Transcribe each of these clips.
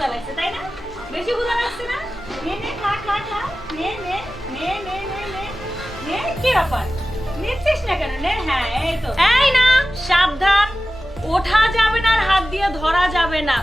ক্ষুধা লাগছে তাই না? বেশি ক্ষুধা লাগছে না? নে নে খা খা খা। নে নে নে নে নে নে নে। কি ব্যাপার? নিচ্ছিস না কেন? নে হ্যাঁ এই তো। এই না সাবধান। ওঠা যাবে না আর হাত দিয়ে ধরা যাবে না।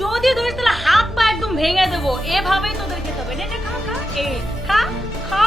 যদি ধরিস তাহলে হাত পা একদম ভেঙে দেবো। এভাবেই তোদের খেতে হবে। নে নে খা খা। এ খা খা।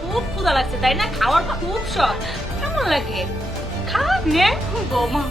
খুব ক্ষুধা লাগছে তাই না? খাওয়ার খুব শখ। কেমন লাগে? খা নে। বৌমা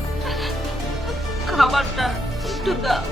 খাবারটা একটু দাও।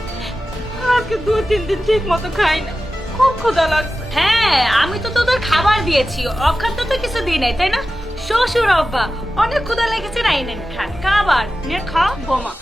আজকে দুই তিন দিন ঠিক মতো খাই না। খুব ক্ষুধা লাগছে। হ্যাঁ আমি তো তোদের খাবার দিয়েছি। অখাদ্য তো কিছু দিই নাই তাই না? শ্বশুর আব্বা অনেক ক্ষুধা লেগেছে না এই নেন খান। খাবার নে খা বোমা।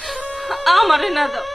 আমারে না দাও।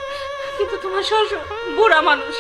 কিন্তু তোমার শ্বশুর বুড়া মানুষ।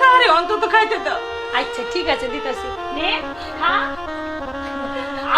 তারে অন্তত খাইতে দাও। আচ্ছা ঠিক আছে দিতেছি। নে খা।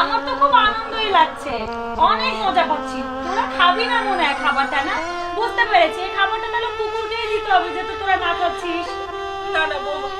আমার তো খুব আনন্দই লাগছে। অনেক মজা পাচ্ছি তোরা খাবি না মনে হয় খাবারটা না? বুঝতে পেরেছি এই খাবারটা তাহলে কুকুরকেই দিতে হবে যেহেতু তোরা না খাচ্ছিস। না না বৌমা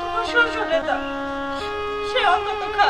তোমার শ্বশুরে দাও সে অন্তত খা।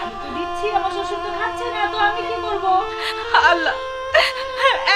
আমি তো দিচ্ছি আমার শ্বশুর তো খাচ্ছে না তো আমি কি করব? আল্লাহ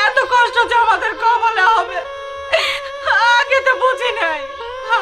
এত কষ্ট যে আমাদের কবলে হবে। আগে তো বুঝি নাই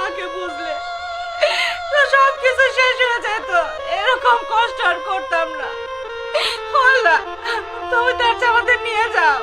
আগে বুঝলে। সব কিছু শেষ হয়ে যেত এরকম কষ্ট আর করতাম না। আল্লাহ তুমি তার আমাদের নিয়ে যাও।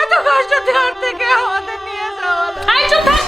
এত কষ্ট দেওয়ার থেকে আমাদের নিয়ে যাও আই চুপ থাক।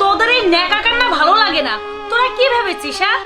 তোদের এই ন্যাকা কান্না ভালো লাগে না। তোরা কি ভেবেছিস হ্যাঁ?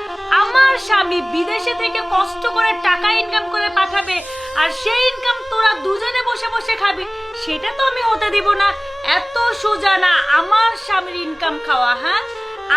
আমার স্বামী বিদেশে থেকে কষ্ট করে টাকা ইনকাম করে পাঠাবে আর সেই ইনকাম তোরা দুজনে বসে বসে খাবি সেটা তো আমি হতে দিব না। এত সোজা না আমার স্বামীর ইনকাম খাওয়া হ্যাঁ?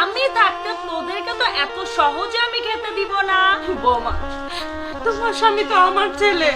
আমি থাকতে তোদেরকে তো এত সহজে আমি খেতে দিব না। বৌমা তোমার স্বামী তো আমার ছেলে।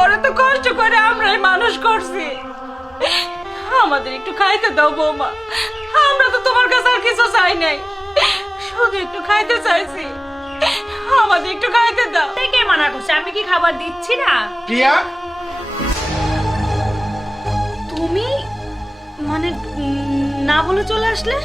ওরা তো কষ্ট করে আমরাই মানুষ করছি। আমাদের একটু খাইতে দাও বৌমা। আমরা তো তোমার কাছে আর কিছু চাই নাই। শুধু একটু খাইতে চাইছি। আমাদের একটু খাইতে দাও। কে মানা করছে? আমি কি খাবার দিচ্ছি না? প্রিয়া? তুমি মানে না বলে চলে আসলে?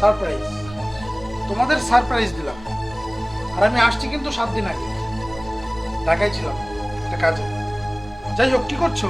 সারপ্রাইজ। তোমাদের সারপ্রাইজ দিলাম। আর আমি আসছি কিন্তু সাত দিন আগে। ঢাকায় ছিলাম। কাজে। যাই হোক কি করছ?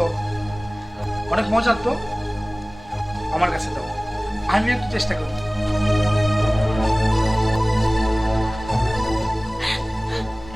অনেক মজার তো। আমার কাছে দাও। আমি একটু চেষ্টা করি।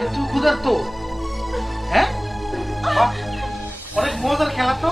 একটু ক্ষুধার তো। হ্যাঁ? অনেক মজার খেলা তো।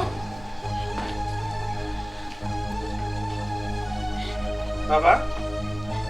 বাবা,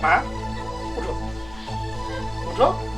মা, উঠো। উঠো।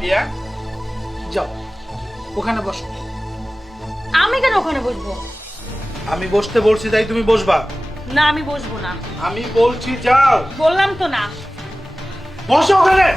প্রিয়া যাও। ওখানে বসো। আমি কেন ওখানে বসবো? আমি বসতে বলছি তাই তুমি বসবা। না আমি বসবো না। আমি বলছি যাও। বললাম তো না। বসো ওখানে।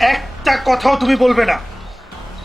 একটা কথাও তুমি বলবে না।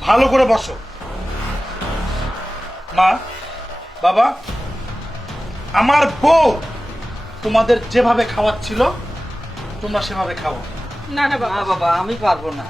ভালো করে বসো। মা বাবা আমার বউ তোমাদের যেভাবে খাওয়াচ্ছিল তোমরা সেভাবে খাও। না না না বাবা আমি পারব না।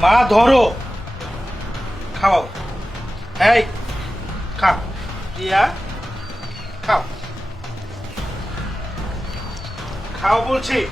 মা ধরো। খাওয়াও এই খা। প্রিয়া খাও। খাও বলছি।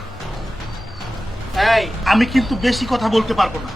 এই। আমি কিন্তু বেশি কথা বলতে পারব না।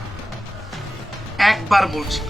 একবার বলছি।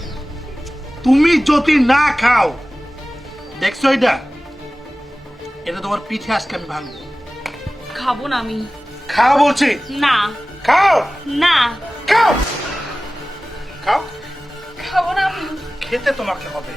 তুমি যদি না খাও দেখছ এটা? এটা তোমার পিঠে আজকে আমি ভাঙবো। খাব না আমি। খাও বলছি। না। খাও। না। খাও। খাও। খাব না। আমি খেতে তোমাকে হবে।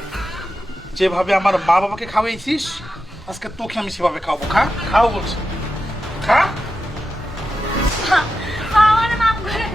যেভাবে আমার মা বাবাকে খাওয়াইছিস আজকে তোকে আমি সেভাবে খাওয়াবো। খা খাও বলছি। খা। আমার মাপ করে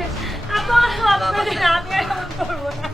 আমার মাপ করে আমি এমন করব না।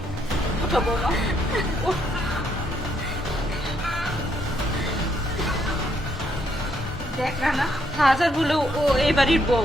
দেখ না হাজার বলেও ও এই বাড়ির বউ।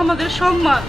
আমাদের সম্মান।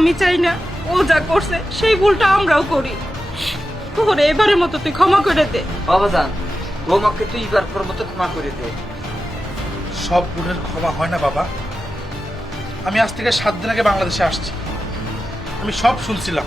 আমি চাই না। ও যা করছে সেই ভুলটা আমরাও করি। ওরে এবারের মতো তুই ক্ষমা করে দে। বাবা যান বৌমাকে তুই এবার পর মতো ক্ষমা করে দে। সব গুণের ক্ষমা হয় না বাবা। আমি আজ থেকে সাত দিন আগে বাংলাদেশে আসছি। আমি সব শুনছিলাম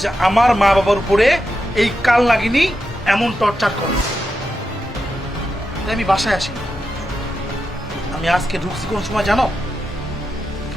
যে আমার মা বাবার উপরে এই কাল লাগিনি এমন টর্চার করে। আমি বাসায় আসিনি। আমি আজকে ঢুকছি কোন সময় জানো?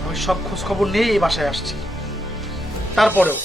আমি সব খোঁজখবর নিয়ে এই বাসায় আসছি। তারপরেও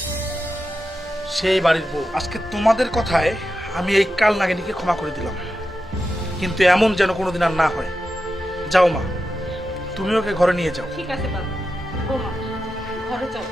সেই বাড়ির বউ, আজকে তোমাদের কথায় আমি এই কাল নাগিনীকে ক্ষমা করে দিলাম। কিন্তু এমন যেন কোনোদিন আর না হয়। যাও মা তুমি ওকে ঘরে নিয়ে যাও। ঠিক আছে বাবা। ঘরে যাও